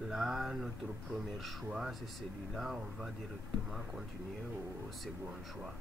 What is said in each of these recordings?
Là, notre premier choix, c'est celui-là. On va directement continuer au second choix.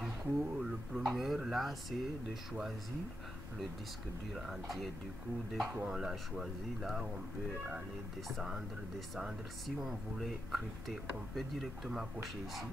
Du coup, le premier, là, c'est de choisir le disque dur entier. Du coup, dès qu'on l'a choisi, là, on peut aller descendre, descendre. Si on voulait crypter, on peut directement cocher ici.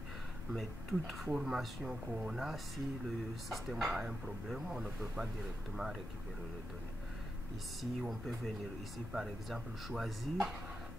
Mais toute formation qu'on a, si le système a un problème, on ne peut pas directement récupérer les données. Ici, on peut venir ici, par exemple, choisir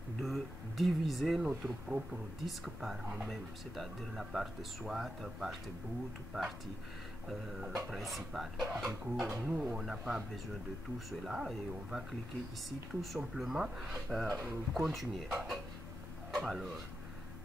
de diviser notre propre disque par nous-mêmes, c'est-à-dire la partie SWAT, partie boot, partie euh, principale. Du coup, nous, on n'a pas besoin de tout cela et on va cliquer ici tout simplement euh, continuer. Alors,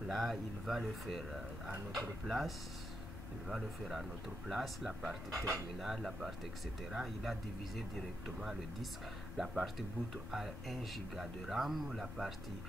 là, il va le faire à notre place il va le faire à notre place, la partie terminale, la partie etc. Il a divisé directement le disque. La partie boot a 1 giga de RAM, la partie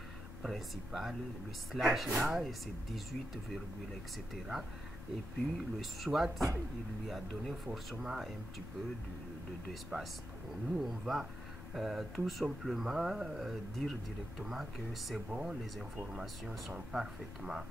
principale, le slash là, c'est 18, etc. Et puis le SWAT, il lui a donné forcément un petit peu d'espace. De, Nous, on va euh, tout simplement euh, dire directement que c'est bon, les informations sont parfaitement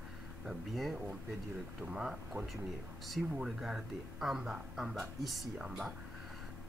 bien, on peut directement continuer. Si vous regardez en bas, en bas, ici en bas,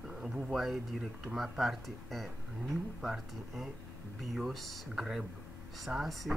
euh, vous voyez directement partie 1, New partie 1, BIOS grep Ça, c'est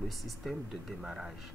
le système de démarrage.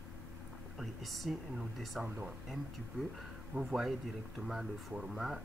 Et ici, nous descendons un petit peu, vous voyez directement le format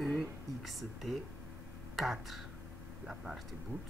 EXT 4, la partie boot.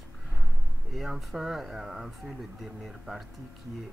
Et enfin, euh, enfin, le dernière partie qui est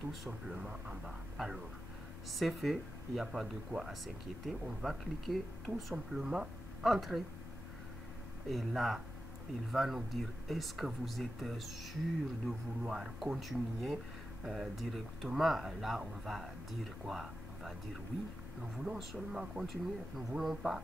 tout simplement en bas. Alors, c'est fait, il n'y a pas de quoi à s'inquiéter. On va cliquer tout simplement Entrer. Et là, il va nous dire est-ce que vous êtes sûr de vouloir continuer euh, directement? Là, on va dire quoi? On va dire oui, nous voulons seulement continuer. Nous ne voulons pas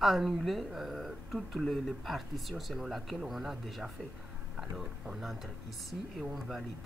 annuler euh, toutes les, partitions selon lesquelles on a déjà fait. Alors, on entre ici et on valide.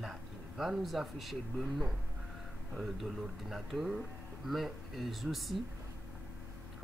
Là, va nous afficher le nom euh, de l'ordinateur, mais aussi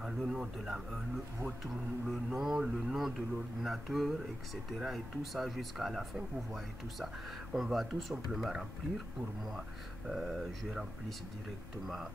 euh, le nom de la euh, votre le nom le nom de l'ordinateur etc et tout ça jusqu'à la fin vous voyez tout ça. On va tout simplement remplir. Pour moi je remplis directement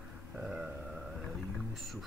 Youssouf.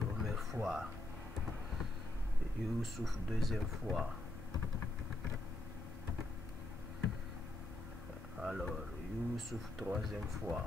Première fois. Youssouf deuxième fois Alors, Youssouf, troisième fois.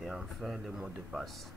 Et enfin, le mot de passe.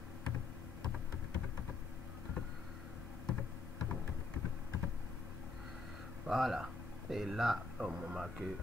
Voilà. Et là, au moment que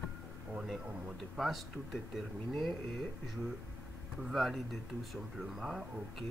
on est au mot de passe, tout est terminé et je valide tout simplement. OK.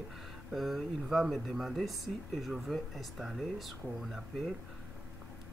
Euh, il va me demander si je veux installer ce qu'on appelle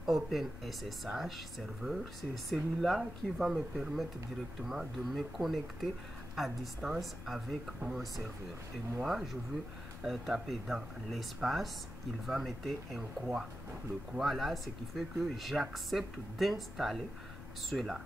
OpenSSH serveur, c'est celui-là qui va me permettre directement de me connecter à distance avec mon serveur. Et moi, je veux euh, taper dans l'espace, il va mettre un croix. Le croix là, ce qui fait que j'accepte d'installer cela.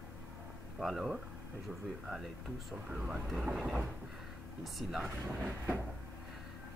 Alors, je veux aller tout simplement terminer ici là.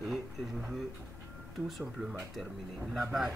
Et je veux tout simplement terminé. Là-bas,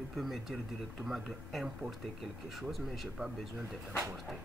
il, peut me dire directement de importer quelque chose, mais j'ai pas besoin d'importer.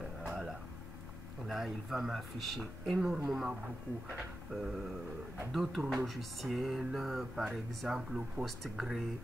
Euh, voilà. Là, il va m'afficher énormément beaucoup euh, d'autres logiciels, par exemple PostgreSQL,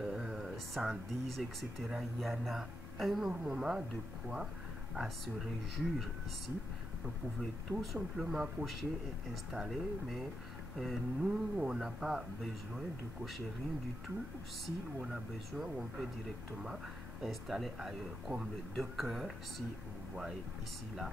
euh, 110, etc. Il y en a énormément de quoi à se réjouir ici. Vous pouvez tout simplement cocher et installer, mais nous, on n'a pas besoin de cocher rien du tout. Si on a besoin, on peut directement installer ailleurs, comme le Docker, si vous voyez ici, là.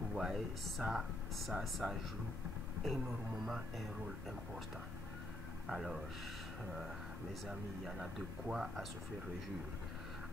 Vous voyez, ça, ça, ça joue énormément un rôle important. Alors, euh, mes amis, il y en a de quoi à se faire réjouir.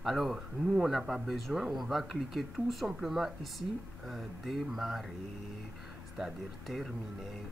Alors, nous, on n'a pas besoin. On va cliquer tout simplement ici, euh, démarrer, c'est-à-dire terminer.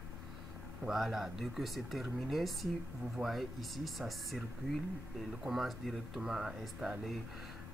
Voilà, dès que c'est terminé, si vous voyez ici, ça circule, il commence directement à installer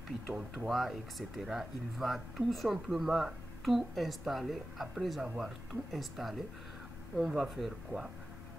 Python 3, etc. Il va tout simplement tout installer. Après avoir tout installé, on va faire quoi?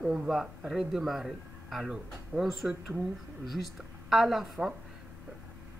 On va redémarrer. Alors, on se trouve juste à la fin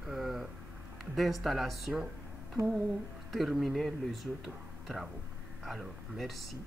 euh, d'installation pour terminer les autres travaux. Alors, merci.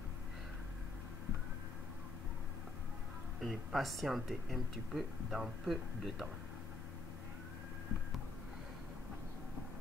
Et patientez un petit peu dans peu de temps.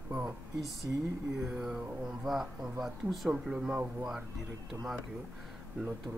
Bon, ici, euh, on, va, on va tout simplement voir directement que notre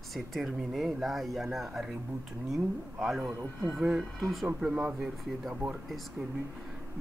c'est terminé. Là, il y en a reboot new. Alors, vous pouvez tout simplement vérifier d'abord est-ce que lui,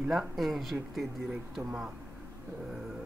il a injecté directement euh,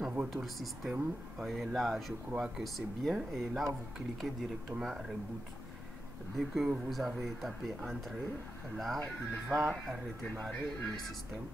votre système. Et là, je crois que c'est bien. Et là, vous cliquez directement reboot. Dès que vous avez tapé entrée, là, il va redémarrer le système.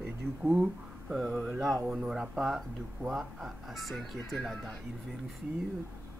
Et du coup, euh, là, on n'aura pas de quoi à, s'inquiéter là-dedans. Il vérifie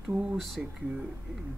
tout ce qu'il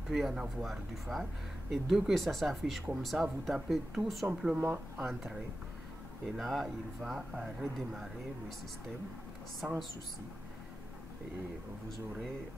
peut y en avoir du faille. Et dès que ça s'affiche comme ça, vous tapez tout simplement entrée. Et là, il va redémarrer le système sans souci. Et vous aurez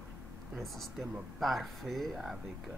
un système parfait avec euh,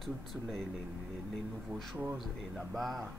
toutes les, les, les, nouvelles choses. Et là-bas,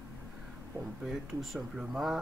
on peut tout simplement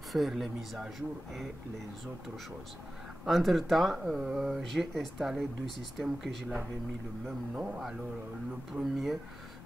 faire les mises à jour et les autres choses. Entre-temps, euh, j'ai installé deux systèmes que je l'avais mis le même nom. Alors, le premier,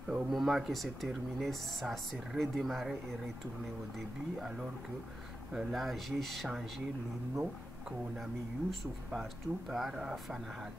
euh, au moment que c'est terminé, ça s'est redémarré et retourné au début. Alors que là, j'ai changé le nom qu'on a mis Youssouf partout par Fanahal.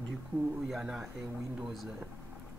Du coup, il y en a un Windows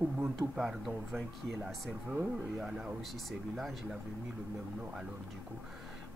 Ubuntu pardon 20 qui est la serveur. Il y en a aussi celui-là, je l'avais mis le même nom. Alors, du coup,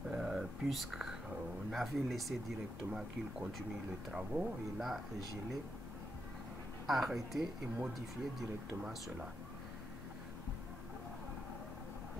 euh, puisqu'on avait laissé directement qu'il continue les travaux et là je l'ai arrêté et modifié directement cela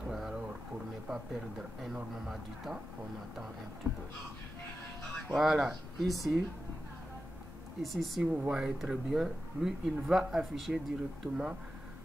alors pour ne pas perdre énormément du temps on attend un petit peu voilà ici ici si vous voyez très bien lui il va afficher directement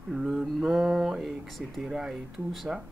le nom etc et tout ça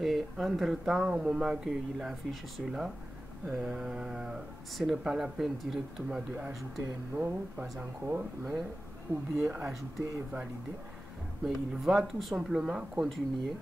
et entre-temps, au moment qu'il affiche cela, euh, ce n'est pas la peine directement de ajouter un nom, pas encore, mais ou bien ajouter et valider. Mais il va tout simplement continuer.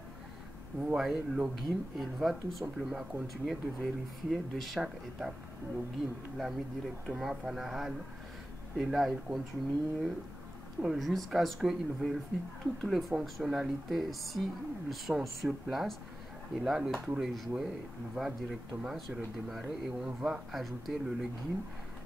Vous voyez, login, il va tout simplement continuer de vérifier de chaque étape. Login, il a mis directement Fanahal. Et là, il continue jusqu'à ce qu'il vérifie toutes les fonctionnalités s'ils sont sur place. Et là, le tour est joué. Il va directement se redémarrer et on va ajouter le login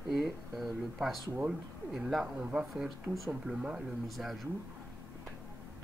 et euh, le password. Et là, on va faire tout simplement le mise à jour.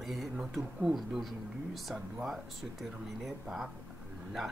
Et notre cours d'aujourd'hui, ça doit se terminer par là.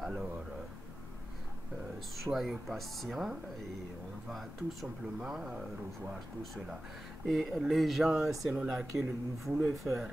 Alors, euh, euh, soyez patient et on va tout simplement revoir tout cela. Et les gens selon laquelle vous voulez faire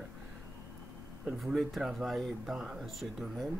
voulais travailler dans ce domaine.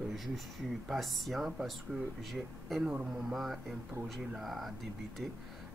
Euh, je suis patient parce que j'ai énormément un projet là à débuter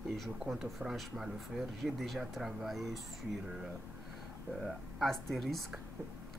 et je compte franchement le faire. J'ai déjà travaillé sur euh, Asterisk,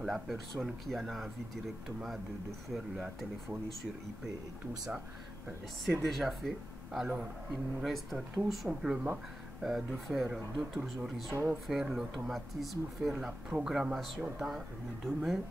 la personne qui en a envie directement de, de faire la téléphonie sur IP et tout ça. Euh, c'est déjà fait. Alors, il nous reste tout simplement euh, de faire d'autres horizons, faire l'automatisme, faire la programmation dans le domaine,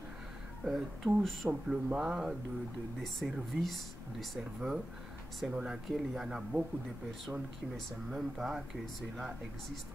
tout simplement de, des services de serveurs, selon laquelle il y en a beaucoup de personnes qui ne savent même pas que cela existe,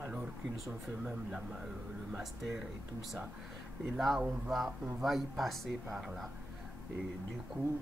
alors qu'ils ont fait même la, le master et tout ça. Et là, on va, on va y passer par là. Et du coup,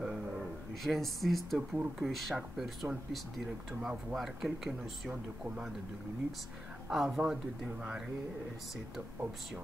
euh, j'insiste pour que chaque personne puisse directement voir quelques notions de commande de Linux avant de démarrer euh, cette option.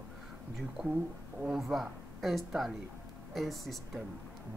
Du coup, on va installer un système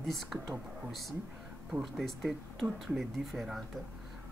desktop aussi pour tester toutes les différentes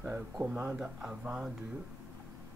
euh, commandes avant de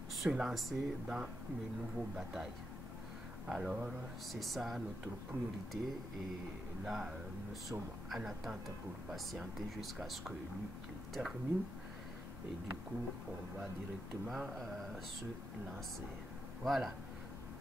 se lancer dans le nouveau bataille. Alors, c'est ça notre priorité et là, nous sommes en attente pour patienter jusqu'à ce que lui termine. Et du coup, on va directement euh, se lancer. Voilà.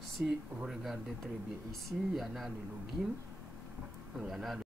Si vous regardez très bien ici, il y en a le login, il y en a le